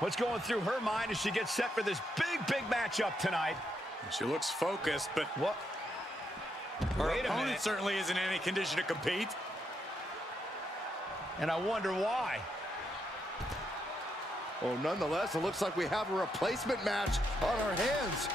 have to wonder what's going through her mind as she gets set for this big, big matchup tonight. She looks focused, but What? her Wait a opponent minute. certainly isn't in any condition to compete. And I wonder why. Oh, nonetheless, it looks like we have a replacement match on our hands.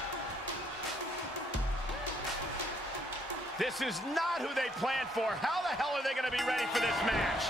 This is not who they planned for. How the hell are they going to be ready for this match?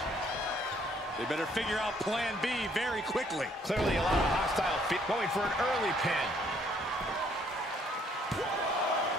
They better figure out plan B very quickly. Clearly a lot of hostile feet going for an early pin.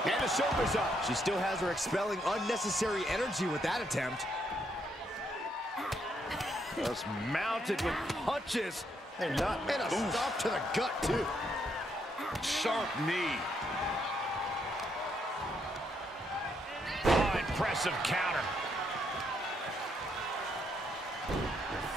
And the shoulders up. She still has her expelling unnecessary energy with that attempt. Just mounted with punches. And, not, and a stop to the gut, too. Sharp knee. Oh, impressive counter.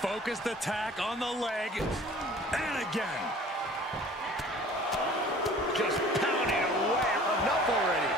Focused attack on the leg. And again. Just pounding away. Enough already.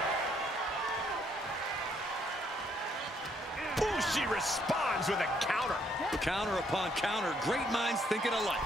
Ooh, she responds with a counter. Counter upon counter. Great minds thinking alike.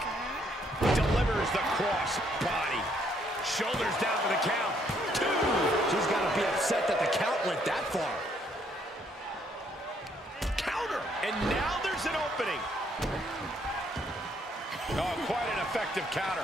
Delivers the cross body. Shoulders down for the count. Two. She's got to be upset that the count went that far. Counter. And now there's an opening. Oh, quite an effective counter.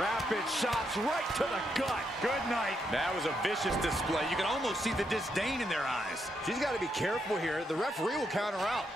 Rapid shots right to the gut. Good night. That was a vicious display. You can almost see the disdain in their eyes. She's got to be careful here. The referee will count her out.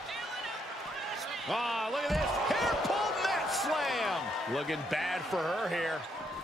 Ah, look at this. Hair pull mat slam. Looking bad for her here.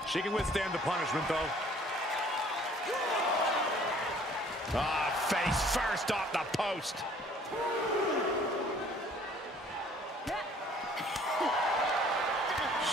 She can withstand the punishment, though. Ah, face first off the post.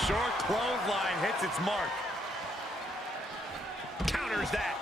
Short clothesline hits its mark. Counters that.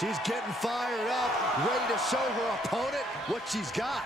She's getting fired up, ready to show her opponent what she's got.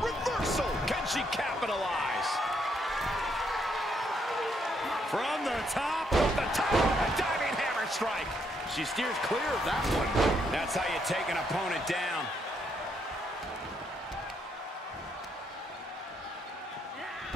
Reversal. Can she capitalize? From the top. Off the top. A diving hammer strike. She steers clear of that one. That's how you take an opponent down.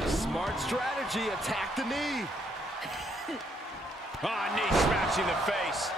Smart strategy, attack the knee. Ah, knee smashing the face.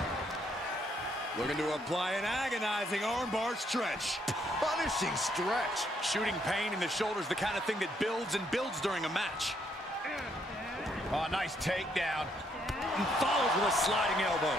Looking to apply an agonizing armbar stretch. Punishing stretch. Shooting pain in the shoulders, the kind of thing that builds and builds during a match. Oh, nice takedown. And follows with a sliding elbow.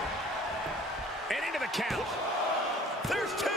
And into the count. There's two.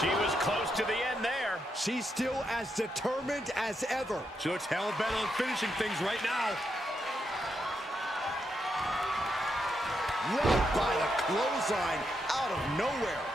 She was close to the end there. She's still as determined as ever. She looks hell-bent on finishing things right now. Right by the clothesline, out of nowhere.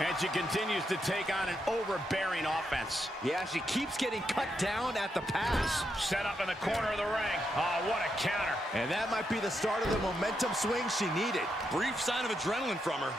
And she continues to take on an overbearing offense. Yeah, she keeps getting cut down at the pass. Set up in the corner of the ring. Oh, what a counter. And that might be the start of the momentum swing she needed. Brief sign of adrenaline from her.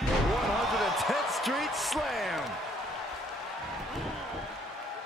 110th Street Slam.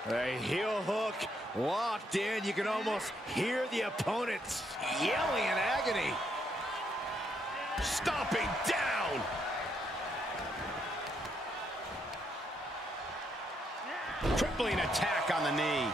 A heel hook locked in. You can almost hear the opponents yelling in agony. Stomping down. Crippling attack on the knee.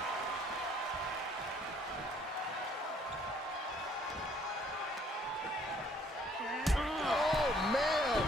Oh, man.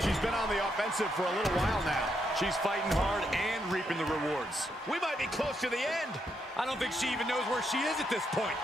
She's been on the offensive for a little while now. She's fighting hard and reaping the rewards. We might be close to the end. I don't think she even knows where she is at this point.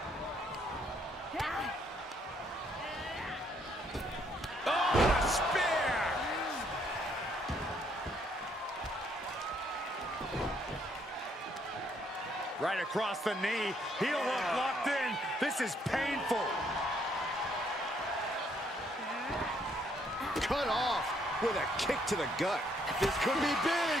to the gut. This could be big.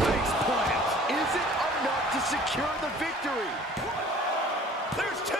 Nice plant. Is it enough to secure the victory? There's two.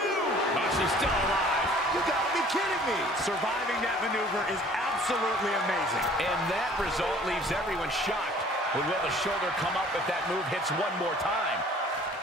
Oh, she's still alive. You gotta be kidding me. Surviving that maneuver is absolutely amazing. And that result leaves everyone shocked. Would will the shoulder come up if that move hits one more time?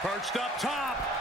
Perched up top.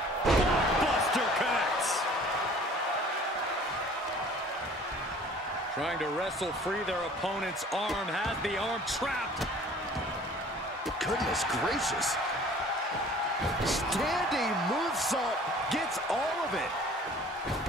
Trying to wrestle free their opponent's arm. Has the arm trapped. Goodness gracious. Standing moonsault gets all of it.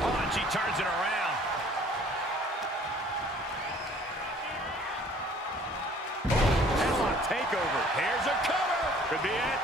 Oh, and she turns it around. Oh, Headlock takeover. Here's a cover. Could be it.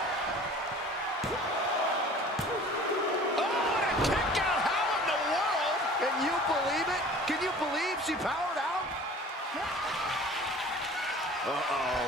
Oh, and a kick out. How in the world? Can you believe it? Can you believe she powered out? Uh-oh.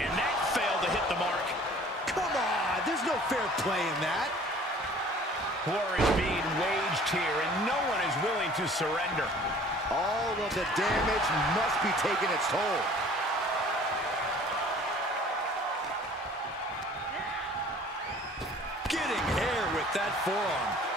And that failed to hit the mark. Come on, there's no fair play in that. War is being waged here, and no one is willing to surrender. All of the damage must be taking its toll. Getting air with that forearm.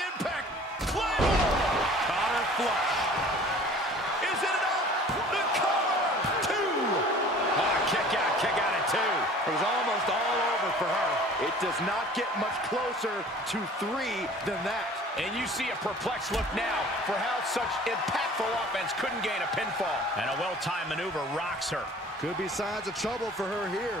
Does not get much closer to three than that. And you see a perplexed look now for how such impactful offense couldn't gain a pinfall. And a well-timed maneuver rocks her. Could be signs of trouble for her here.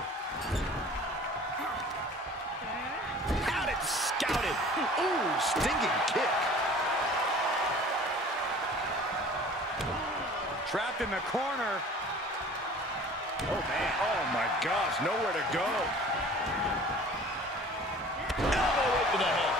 Had it scouted. Ooh, stinging kick. Trapped in the corner. Oh, man. Oh, my gosh. Nowhere to go. Elbow right to the head.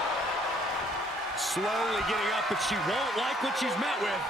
Slowly getting up, but she won't like what she's met with.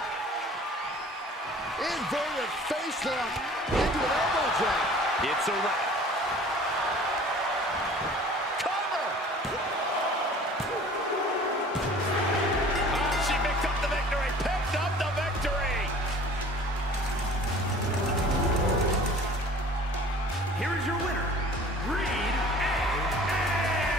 Inverted face lock into an elbow drop. It's a wrap.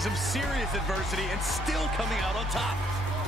Some serious adversity and still coming out on top.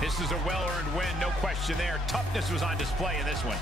This is a well-earned win, no question there. Toughness was on display in this one.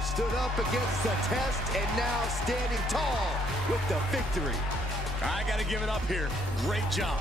Stood up against the test and now standing tall with the victory. I got to give it up here. Great job.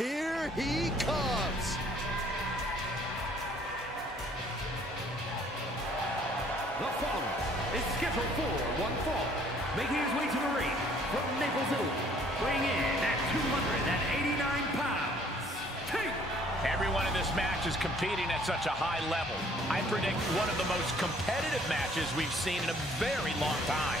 This match is competing at such a high level. I predict one of the most competitive matches we've seen in a very long time.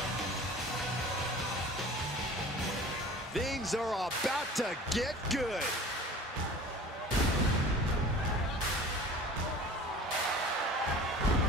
Things are about to get good.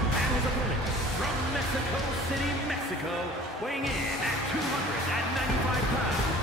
and his opponent from Mexico City, Mexico, weighing in at 295 pounds,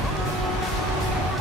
Tornado!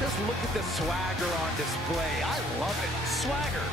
Just look at the swagger on display. I love it. Swagger.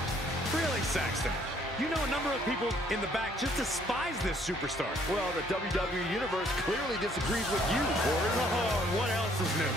Really, Saxton? You know a number of people in the back just despise this superstar. Well, the WWE Universe clearly disagrees with you, Corey. Oh, what else is new?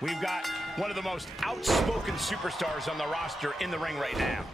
We've got one of the most outspoken superstars on the roster in the ring right now.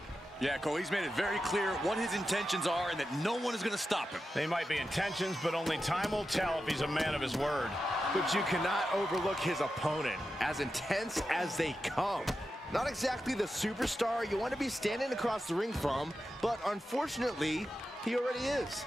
Yeah, Cole, he's made it very clear what his intentions are and that no one is going to stop him. They might be intentions, but only time will tell if he's a man of his word. But you cannot overlook his opponent, as intense as they come. Not exactly the superstar you want to be standing across the ring from, but unfortunately, he already is.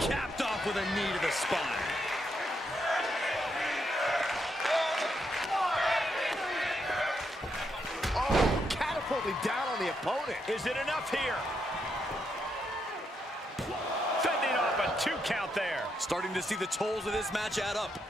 Capped off with a knee to the spine. Down on the opponent. Is it enough here? Fending off a two count there. Starting to see the tolls of this match add up.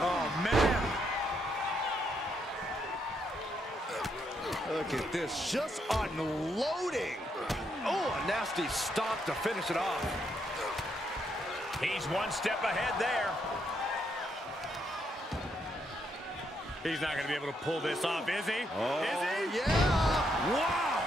Oh, man. Look at this, just unloading. Oh, a nasty stop to finish it off. He's one step ahead there. He's not going to be able to pull this off, is he? Oh, is he? yeah. Wow!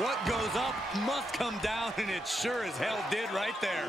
What goes up must come down, and it sure as hell did right there.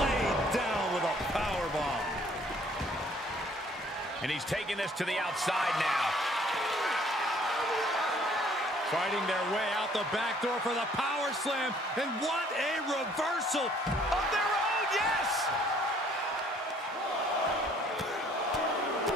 Laid down with a power bomb. And he's taking this to the outside now. Fighting their way out the back door for the power slam. And what a reversal of their own, yes!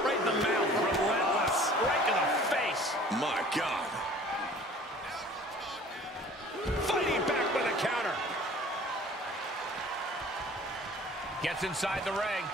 Right in the mouth. Relentless. Right to the face. My God. Fighting back with a counter. Gets inside the ring.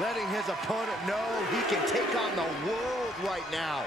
Letting his opponent know he can take on the world right now.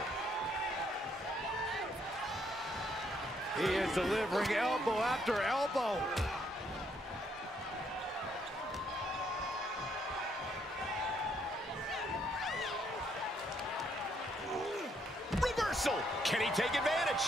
He is delivering elbow after elbow. Reversal. Can he take advantage?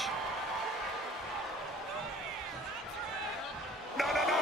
No, no, no.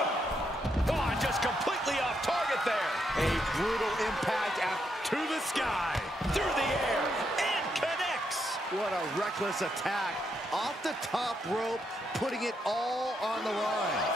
Oh, just completely off target there. A brutal impact at To the sky. Through the air. And connects. what a reckless attack. Off the top rope, putting it all on the line.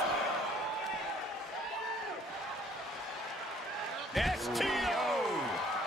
STO.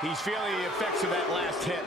He's feeling the effects of that last hit.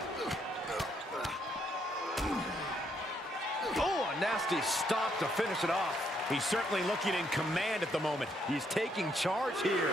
Oh, a nasty stop to finish it off. He's certainly looking in command at the moment. He's taking charge here.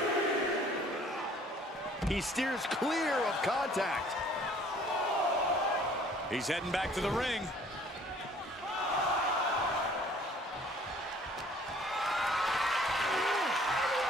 He steers clear of contact. He's heading back to the ring.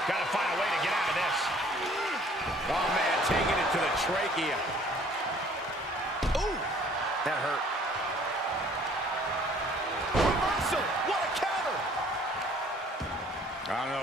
Got to find a way to get out of this. Oh, man, taking it to the trachea. Ooh, that hurt.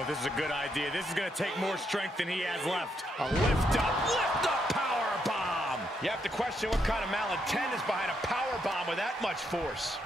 This is a good idea. This is going to take more strength than he has left. A lift up, lift up power bomb. You have to question what kind of malintent is behind a power bomb with that much force.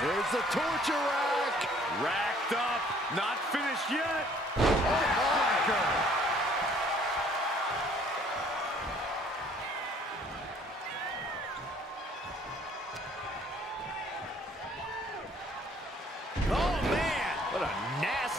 Here's the torture rack. Racked up, not finished yet. Oh,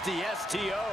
nasty STO.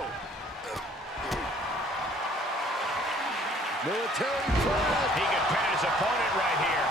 Military press. He could pin his opponent right here.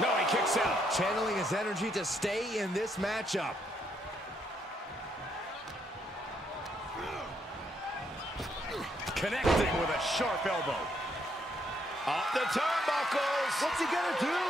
No, he kicks out. Channeling his energy to stay in this matchup. Connecting with a sharp elbow. Up the turnbuckles. What's he gonna do?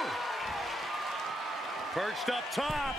Perched up top.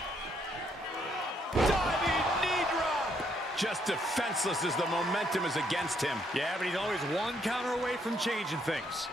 Diving knee drop. Just defenseless as the momentum is against him. Yeah, but he's always one counter away from changing things.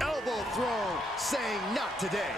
Elbow thrown, saying not today.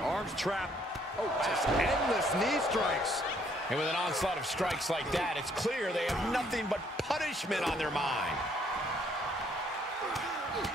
Arms trapped. Oh, just endless knee strikes. And with an onslaught of strikes like that, it's clear they have nothing but punishment on their mind.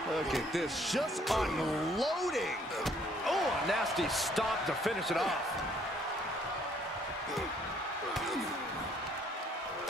Look at this, just unloading. Oh, a nasty stop to finish it off.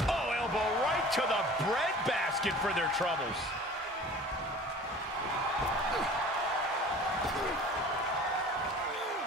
Oh, elbow right to the breadbasket for their troubles.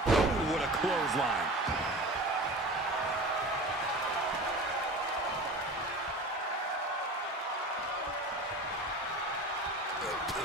Ooh, what a clothesline.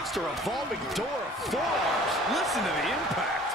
It's a revolving door of forearms. Listen to the impact.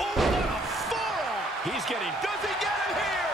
Oh, what a forearm! He's getting, does he get it here?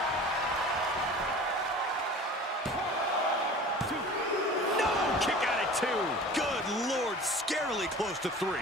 No, kick out at two. Good Lord, scarily close to three.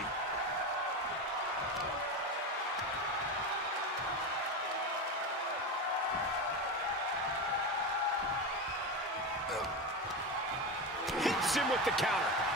Hits him with the counter.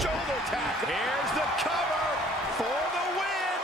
shoulder tackle. Here's the cover for the win.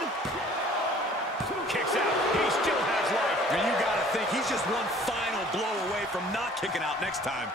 Kicks out. He still has life. And you got to think he's just one final blow away from not kicking out next time.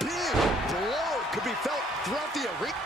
Big blow could be felt throughout the arena.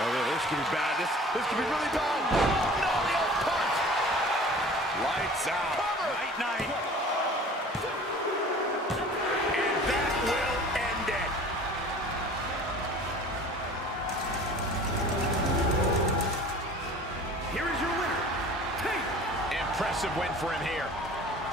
Oh, this could be bad. This, this could be really bad. Oh, no, the old punch. Lights out. Cover. Night, night.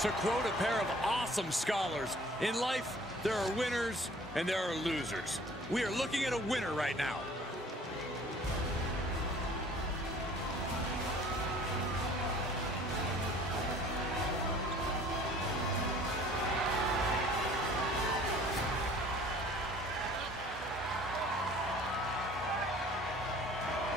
To quote a pair of awesome scholars, in life, there are winners and there are losers. We are looking at a winner right now.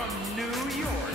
From New York,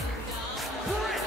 Britt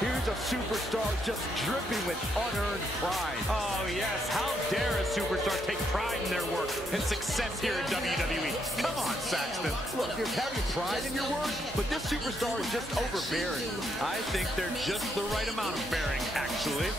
Here's a superstar just dripping with unearned pride. Oh, yes. How dare a superstar take pride in their work and success here in WWE? Come on, Saxton. Look, you're having pride in your work, but this superstar is just overbearing. I think they're just the right amount of bearing, actually.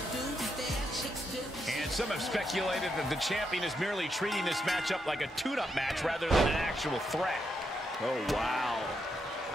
And some have speculated that the champion is merely treating this matchup like a tune-up match rather than an actual threat. Oh, wow.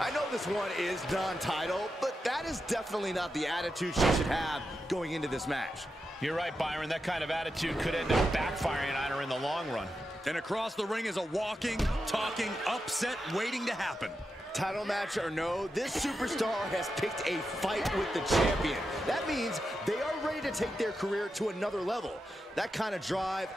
I know this one is non-title, but that is definitely not the attitude she should have going into this match. You're right, Byron. That kind of attitude could end up backfiring on her in the long run. And across the ring is a walking, talking, upset waiting to happen. Title match or no, this superstar has picked a fight with the champion. That means they are ready to take their career to another level. That kind of drive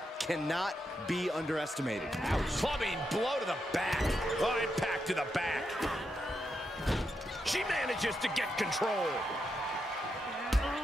cannot be underestimated. Clubbing blow to the back. Oh, impact to the back. She manages to get control.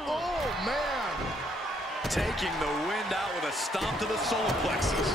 Oh, man! Taking the wind out with a stomp to the solar plexus.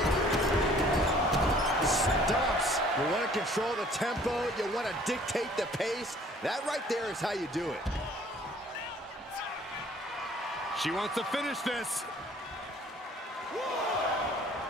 Stumps. You want to control the tempo. You want to dictate the pace. That right there is how you do it. She wants to finish this.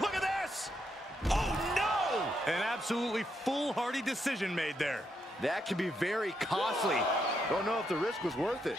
Look at this. Oh, no. An absolutely foolhardy decision made there. That can be very costly. Don't know if the risk was worth it.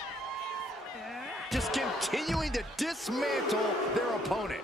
Just continuing to dismantle their opponent.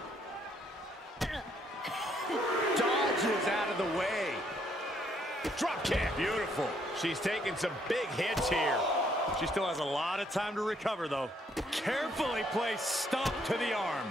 Dodges out of the way. Drop kick. Beautiful. She's taking some big hits here. She still has a lot of time to recover, though. Carefully placed stomp to the arm.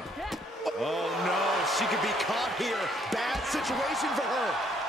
Oh no, she could be caught here. Bad situation for her.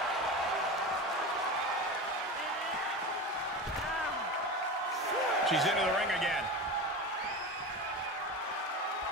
She's into the ring again.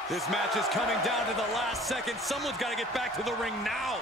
This match is coming down to the last second. Someone's got to get back to the ring now.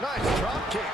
Nice drop kick.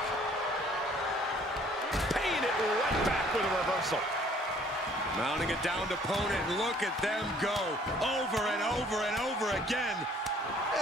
Paying it right back with a reversal. Mounting a downed opponent. Look at them go over and over and over again.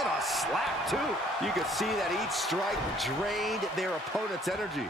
And a slap, too. You can see that each strike drained their opponent's energy.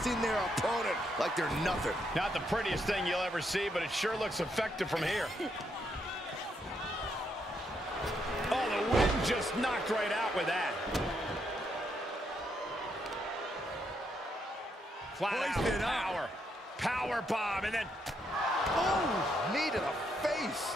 Tossing their opponent like they're nothing. Not the prettiest thing you'll ever see, but it sure looks effective from here. Oh, the wind just knocked right out with that. Flat Hoist out it up. power. Power bomb, and then Oh, knee to the face.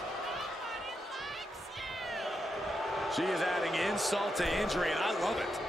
She is adding insult to injury, and I love it.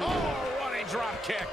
oh, running drop kick.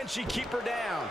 Can she keep her down?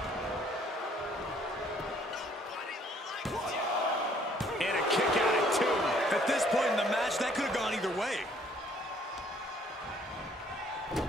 And a kick out at two. At this point in the match, that could have gone either way.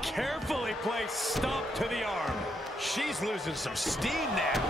Carefully placed stomp to the arm. She's losing some steam now.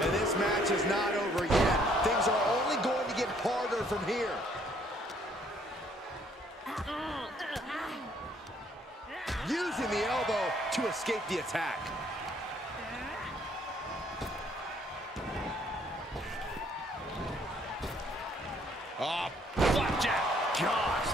And this match is not over yet. Things are only going to get harder from here. Using the elbow to escape the attack.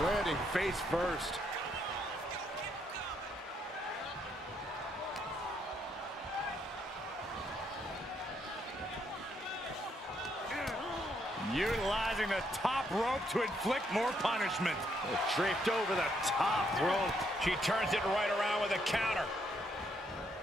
Landing face first. Utilizing the top rope to inflict more punishment. Draped over the top rope. She turns it right around with a counter.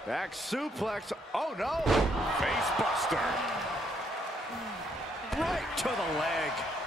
Back suplex. Oh, no. Face buster. Right to the leg.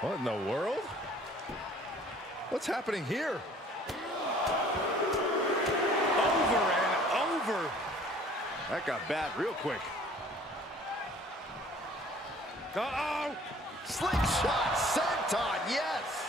What in the world? What's happening here? Over and over. That got bad real quick. Uh-oh. Slingshot senton, yes.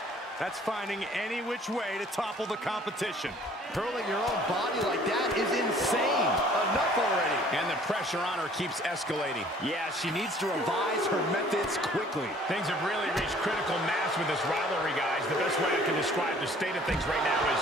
That's finding any which way to topple the competition. Hurling your own body like that is insane. Enough already. And the pressure on her keeps escalating. Yeah, she needs to revise her methods quickly. Things have really reached critical mass with this rivalry, guys. The best way I can describe the state of things right now is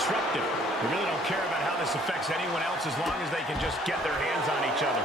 disruptive. We really don't care about how this affects anyone else as long as they can just get their hands on each other.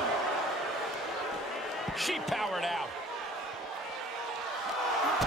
She powered out.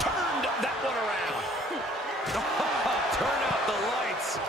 Turned that one around. Turn out the lights.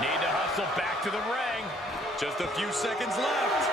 Need to hustle back to the ring. Just a few seconds left.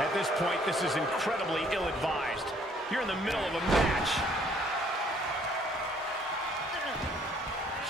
At this point, this is incredibly ill-advised. You're in the middle of a match.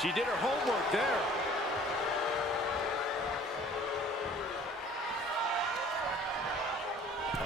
She did her homework there.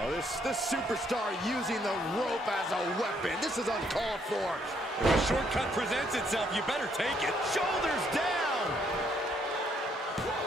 Oh, this, this superstar using the rope as a weapon. This is uncalled for. If a shortcut presents itself, you better take it. Shoulders down.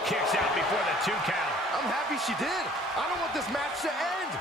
Kicks out before the two count. I'm happy she did. I don't want this match to end.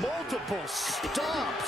Multiple stomps.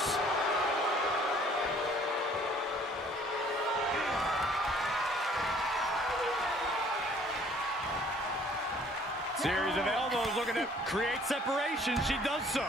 Series of elbows looking to create separation. She does so.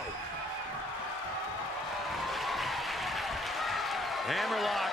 Hammerlock.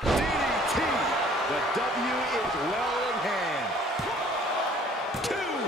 DDT. The W is well in hand. Two.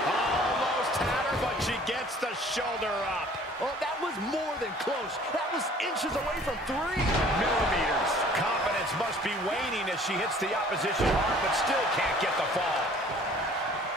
Almost had her, but she gets the shoulder up. Oh, that was more than close. That was inches away from three. Millimeters. Confidence must be waning as she hits the opposition hard, but still can't get the fall.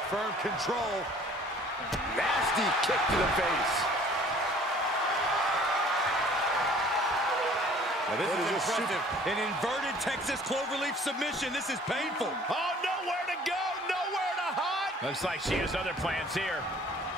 Firm control. Nasty kick to the face. Now this is is impressive. An inverted Texas cloverleaf submission. This is painful. Oh, nowhere to go, nowhere to hide. Looks like she has other plans here.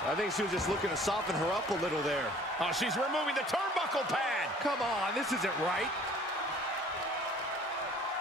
I think she was just looking to soften her up a little there. Oh, she's removing the turnbuckle pad. Come on, this isn't right.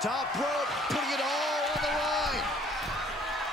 Top rope, putting it all on the line.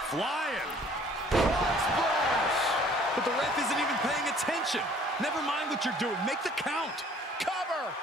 Flying. Frog splash. But the ref isn't even paying attention. Never mind what you're doing. Make the count. Cover.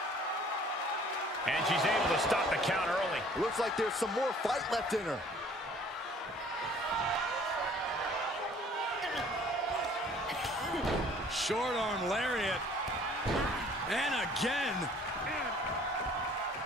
And she's able to stop the count early. Looks like there's some more fight left in her. Short arm lariat. And again.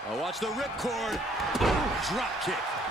Oh, watch the ripcord. Drop kick.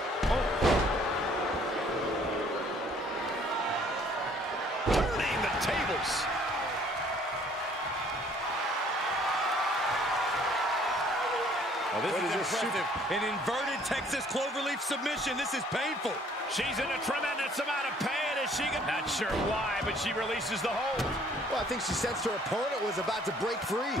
Submission. This is painful. She's in a tremendous amount of pain as she can... Not sure why, but she releases the hold. Well, I think she sensed her opponent was about to break free.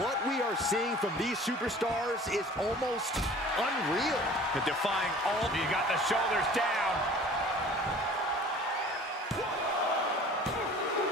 What we are seeing from these superstars is almost unreal. Defying all. You got the shoulders down.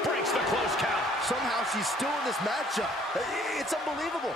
Breaks the close count. Somehow she's still in this matchup. It's unbelievable.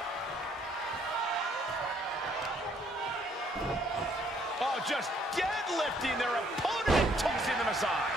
Just deadlifting their opponent and tossing them aside.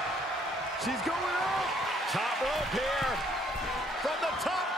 She's going up. Top rope here. From the top.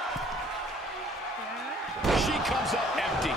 She comes up empty.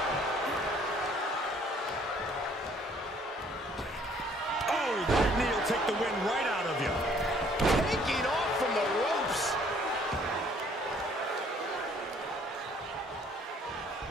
Oh, that knee will take the wind right out of you. Taking off from the ropes.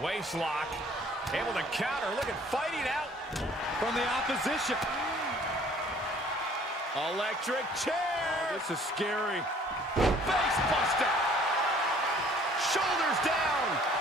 Waist lock. Able to counter. Look at fighting out. From the opposition. Electric chair. Oh, this is scary. Face buster. Shoulders down.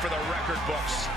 For the record books.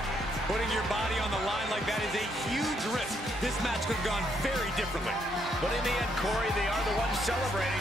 Putting your body on the line like that is a huge risk. This match could have gone very differently. But in the end, Corey, they are the ones celebrating.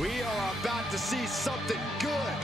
We are about to see something good.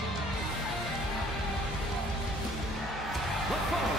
The following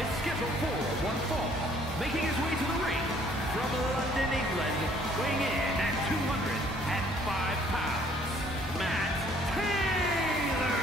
is scheduled for one fall, making his way to the ring from London, England, weighing in at 205 pounds, Matt Taylor.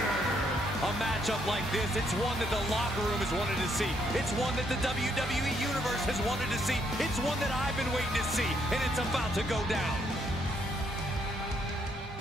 A matchup like this, it's one that the locker room has wanted to see. It's one that the WWE Universe has wanted to see. It's one that I've been waiting to see, and it's about to go down.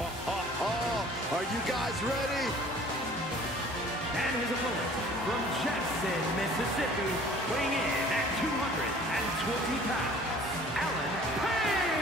Oh, are you guys ready? And his opponent from Jackson, Mississippi, weighing in at 220 pounds, Allen Page.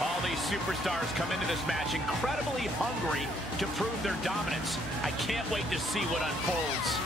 All these superstars come into this match incredibly hungry to prove their dominance. I can't wait to see what unfolds.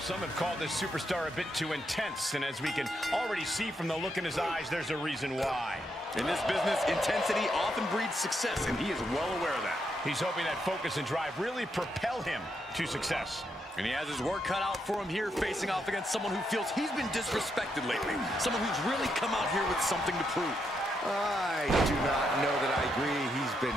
Some have called this superstar a bit too intense, and as we can already see from the look in his eyes, there's a reason why. In this business, intensity often breeds success, and he is well aware of that. He's hoping that focus and drive really propel him to success. And he has his work cut out for him here, facing off against someone who feels he's been disrespected lately. Someone who's really come out here with something to prove. I do not know that I agree he's been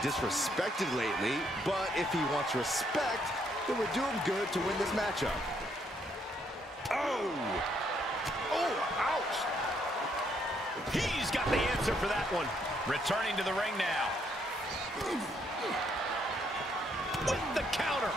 disrespected lately, but if he wants respect, then would do him good to win this matchup. Oh! Oh, ouch! He's got the answer for that one. Returning to the ring now. With the counter.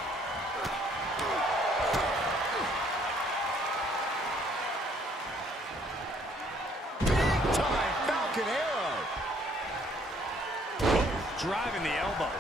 Big time Falcon Arrow. Driving the elbow.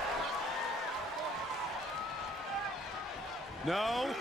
No.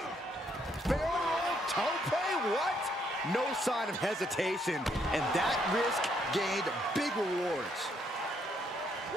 Barrel tope? What? No sign of hesitation, and that risk gained big rewards.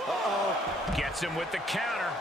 Uh-oh. Gets him with the counter.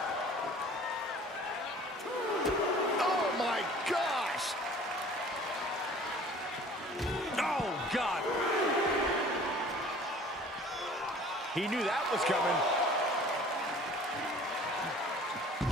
He knew that was coming.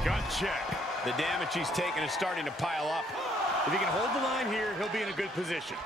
Gut check. The damage he's taken is starting to pile up. If he can hold the line here, he'll be in a good position.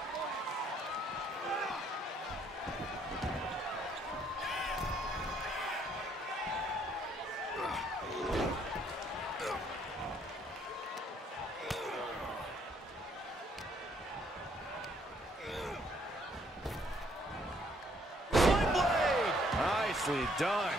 Sling blade! Nicely done.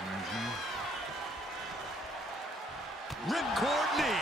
Ripcord knee.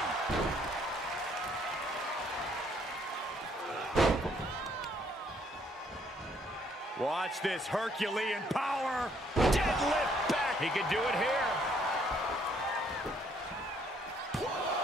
Watch this Herculean power. Deadlift back. He can do it here.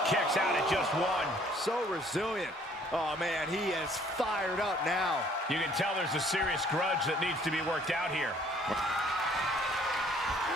Kicks out at just one. So resilient. Oh, man, he is fired up now. You can tell there's a serious grudge that needs to be worked out here.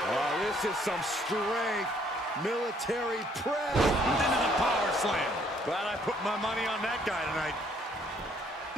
Oh, this is some strength. Military press. Into the power slam. Glad I put my money on that guy tonight.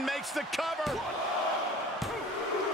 Makes the cover.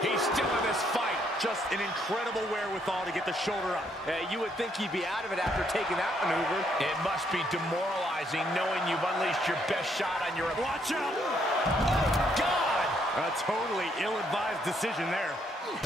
He's still in this fight. Just an incredible wherewithal to get the shoulder up. Hey, you would think he'd be out of it after taking that maneuver. It must be demoralizing knowing you've unleashed your best shot on your... Watch out! Oh, God! A totally ill-advised decision there.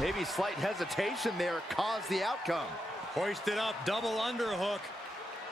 Maybe slight hesitation there caused the outcome. Hoisted up, double underhook.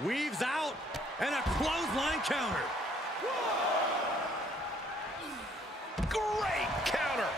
Weaves out, and a clothesline counter. Great counter!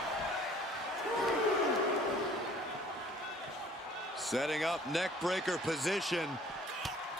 Setting up neckbreaker position.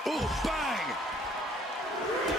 Ooh, bang!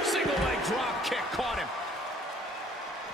Single leg drop kick caught him.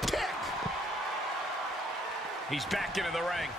Kick! He's back into the ring.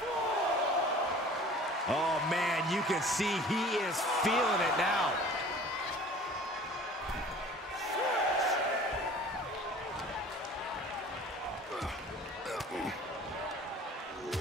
Oh, man, you can see he is feeling it now.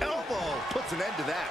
Elbow puts an end to that.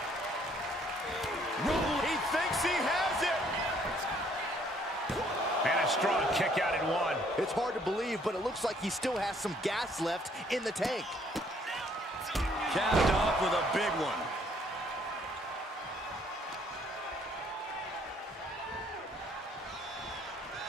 He kick out in one. It's hard to believe, but it looks like he still has some gas left in the tank. Capped off with a big one.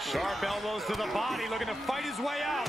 Sharp elbows to the body, looking to fight his way out.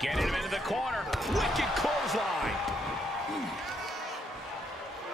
Getting him into the corner. Wicked clothesline.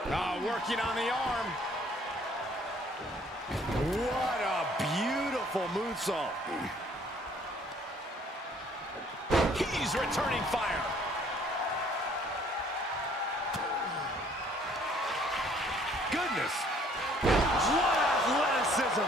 Oh, working on the arm. What a beautiful moonsault. He's returning fire. Goodness. What athleticism!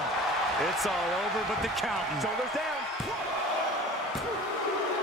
It's all over but the counting. Shoulders down.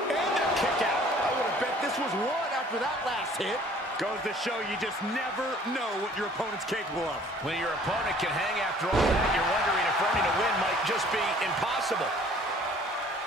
And the kick out. I would have bet this was one after that last hit. Goes to show you just never know what your opponent's capable of. When your opponent can hang after all that, you're wondering if running a win might just be impossible.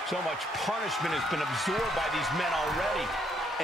So much punishment has been absorbed by these men already.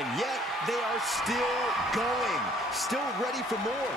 And yet, they are still going. Still ready for more.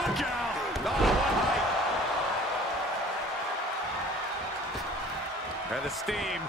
Look out! Oh, what height. And the steam.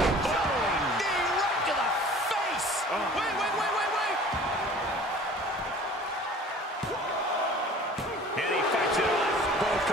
Knee right to the face. Oh. Wait, wait, wait, wait, wait.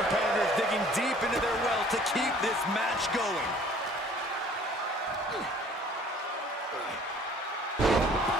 Competitors digging deep into their well to keep this match going.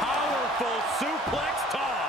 Powerful suplex toss.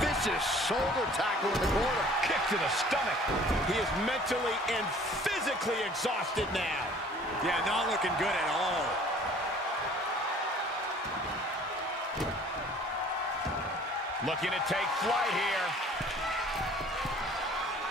Vicious shoulder tackle in the corner. Kick to the stomach. He is mentally and physically exhausted now. Yeah, not looking good at all. Looking to take flight here.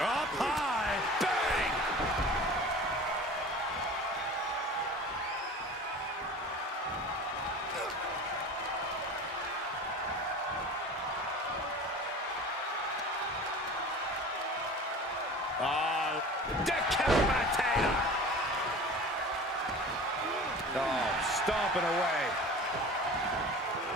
Up high.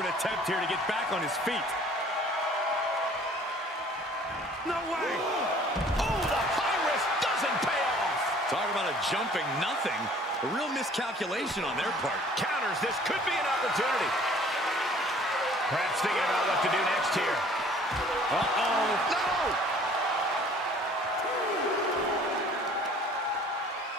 Desperate attempt here to get back on his feet. No way! Oh, the high risk doesn't pay off. Talk about a jumping nothing. A real miscalculation on their part. Counters, this could be an opportunity. Perhaps thinking about what to do next here. Uh-oh. No!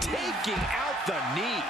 Taking out the knee.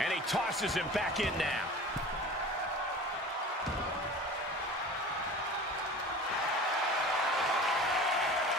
And he tosses him back in now.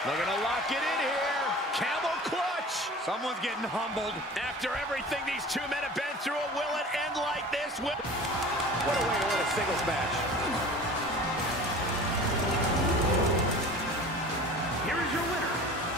Looking to lock it in here. Camel clutch. Someone's getting humbled. After everything these two men have been through, will it end like this? Will What a way to win a singles match. Here is your winner,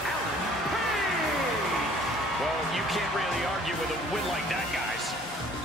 Allen Page. Well, you you can't really argue with a win like that, guys.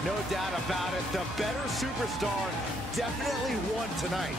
No doubt about it. The better superstar definitely won tonight.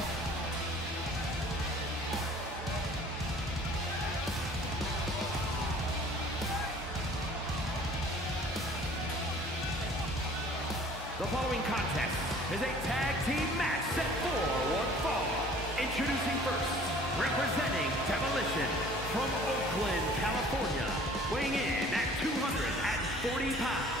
Following contest is a tag team match set for one fall. Introducing first, representing Demolition from Oakland, California, weighing in at 240 pounds,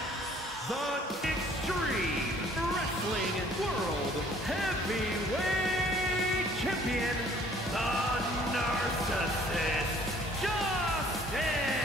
the Extreme Wrestling World Heavyweight Champion, the Narcissist, Justin!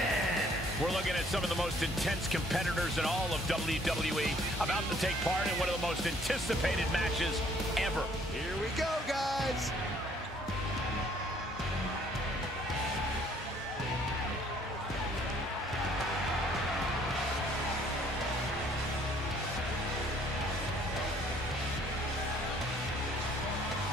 We're looking at some of the most intense competitors in all of WWE about to take part in one of the most anticipated matches ever. Here we go,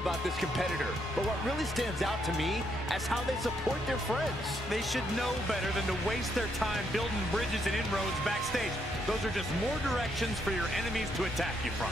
about this competitor, but what really stands out to me is how they support their friends. They should know better than to waste their time building bridges and inroads backstage. Those are just more directions for your enemies to attack you from.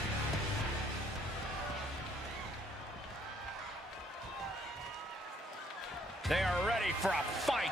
They are ready for a fight.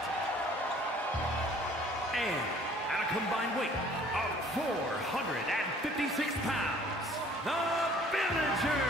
And at a combined weight of 456 pounds, the Villagers.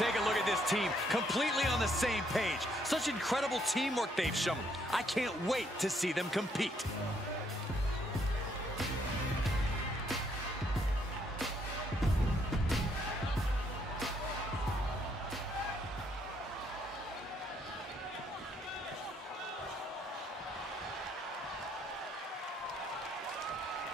Take a look at this team, completely on the same page. Such incredible teamwork they've shown. I can't wait to see them compete.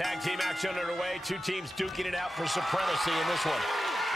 Tag team action underway. Two teams duking it out for supremacy in this one.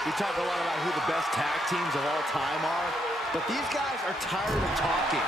We talk a lot about who the best tag teams of all time are, but these guys are tired of talking.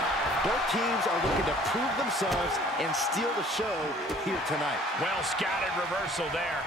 Both teams are looking to prove themselves and steal the show here tonight. Well scouted reversal there.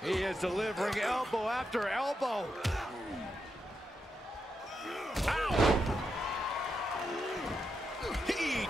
He is delivering elbow after elbow. He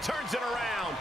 turns it around.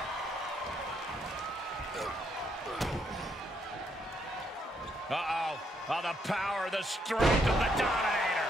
Uh-oh. Oh, the power, the strength of the Dominator.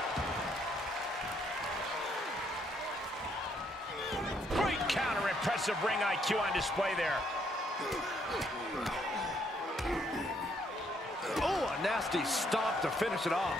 Great counter, impressive ring IQ on display there. Oh, a nasty stop to finish it off.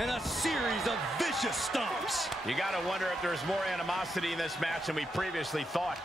And a series of vicious stomps. You got to wonder if there's more animosity in this match than we previously thought.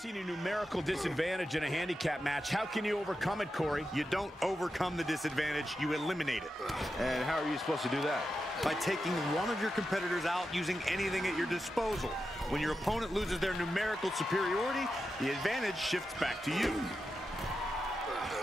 Facing a numerical disadvantage in a handicap match, how can you overcome it, Corey? You don't overcome the disadvantage, you eliminate it. And how are you supposed to do that? By taking one of your competitors out using anything at your disposal. When your opponent loses their numerical superiority, the advantage shifts back to you.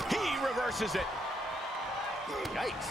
He reverses it. Yikes.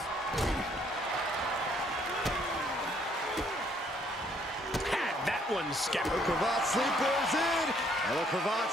Had that one scattered. Cravat sleepers in. Hello, Cravat.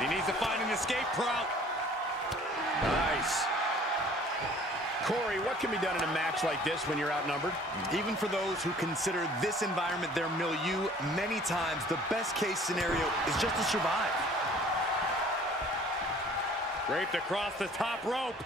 He needs to find an escape route. Nice. Corey, what can be done in a match like this when you're outnumbered? Even for those who consider this environment their milieu, many times the best case scenario is just to survive. Draped across the top rope.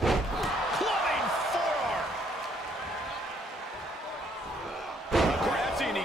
Clubbing forearm.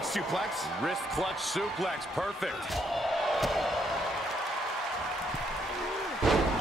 Unique suplex. Wrist clutch suplex, perfect.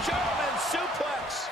German suplex.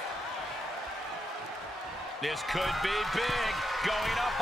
This could be big. Going up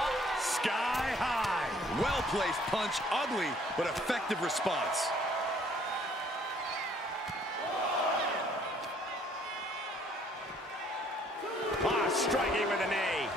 sky high. Well-placed punch, ugly, but effective response. Ah, striking with a knee.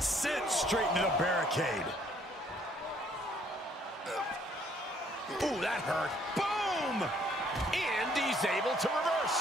Sit straight into the barricade. Ooh, that hurt. Boom! And he's able to reverse.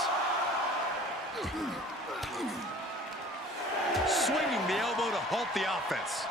Swinging the elbow to halt the offense.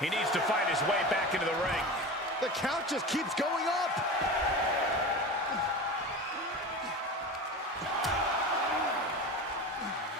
He needs to find his way back into the ring. The count just keeps going up.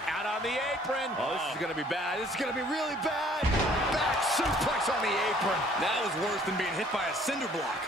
Out on the apron. Oh, this is going to be bad. This is going to be really bad. Back suplex on the apron. That was worse than being hit by a cinder block.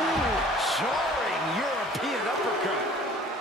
Ooh, Jarring European uppercut.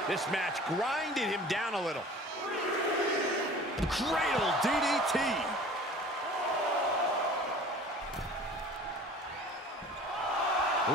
This match grinded him down a little. Cradle DDT.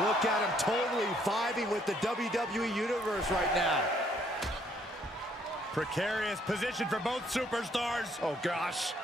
Look at him totally vibing with the WWE Universe right now. Precarious position for both superstars. Oh, gosh.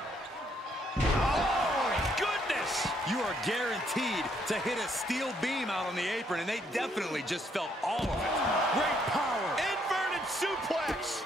Oh, goodness! You are guaranteed to hit a steel beam out on the apron, and they definitely just felt all of it. Great power. Inverted suplex.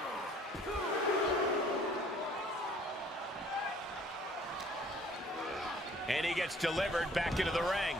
And he gets delivered back into the ring.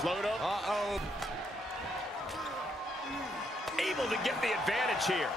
Float up. Uh-oh. Able to get the advantage here.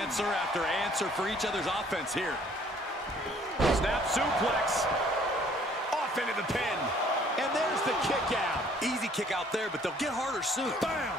Answer after answer for each other's offense here. Snap suplex. Off into the pin. And there's the kick out. Easy kick out there, but they'll get harder soon. Bam!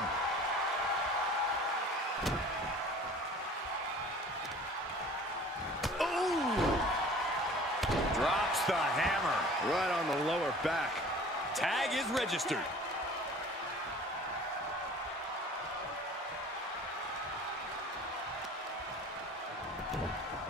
Drops the hammer. Right on the lower back. Tag is registered.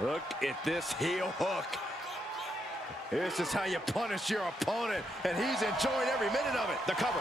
Look at this heel hook. This is how you punish your opponent, and he's enjoying every minute of it. The cover.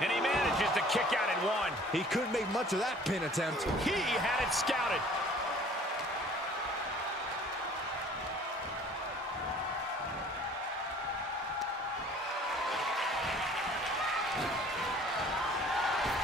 And he manages to kick out at one. He couldn't make much of that pin attempt. He had it scouted.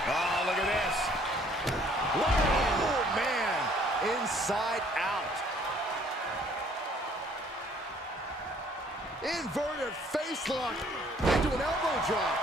Oh, look at this. Oh, man. Inside out. Inverted face lock into an elbow drop.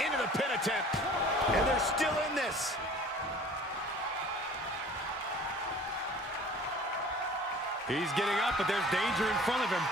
Into the pin attempt. And they're still in this. He's getting up, but there's danger in front of him.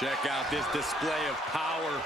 Check out this display of power.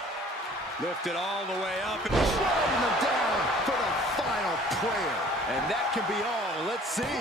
Lifted all the way up. And Driving them down for the final prayer. And that can be all. Let's see.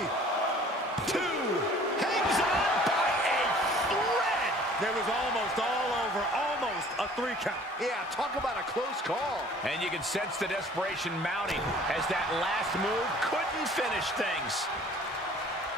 Two. Hangs on by a thread. There was almost all over, almost a three count. Yeah, talk about a close call. And you can sense the desperation mounting as that last move couldn't finish things.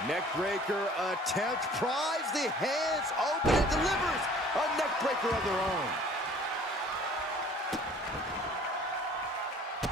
Neckbreaker attempt. Pries the hands open and delivers a neckbreaker of their own.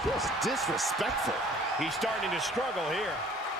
Just disrespectful. He's starting to struggle here.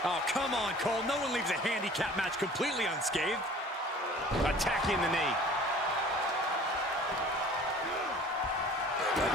Oh, come on, Cole. No one leaves a handicap match completely unscathed. Attacking the knee.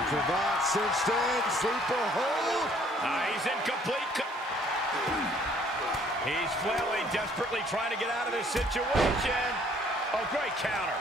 Cravat cinched in. Sleeper hold. Ah, he's in complete. co- He's flailing, desperately trying to get out of this situation. Oh, great counter.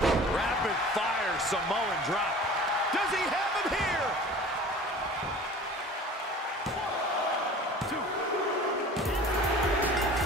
Rapid fire Samoan drop. Does he have him here?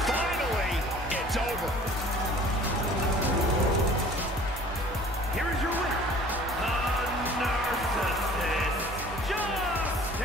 Finally, it's over. Here is your winner, the Narcissist, Justin!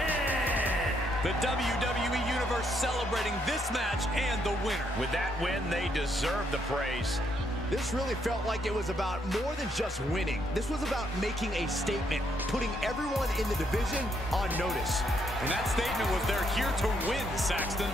The WWE Universe celebrating this match and the winner. With that win, they deserve the praise. This really felt like it was about more than just winning. This was about making a statement, putting everyone in the division on notice. And that statement was they're here to win, Saxton.